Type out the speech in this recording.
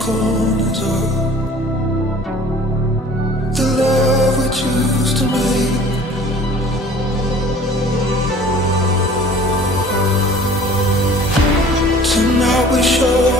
corners of the love we choose to make. Tonight we show.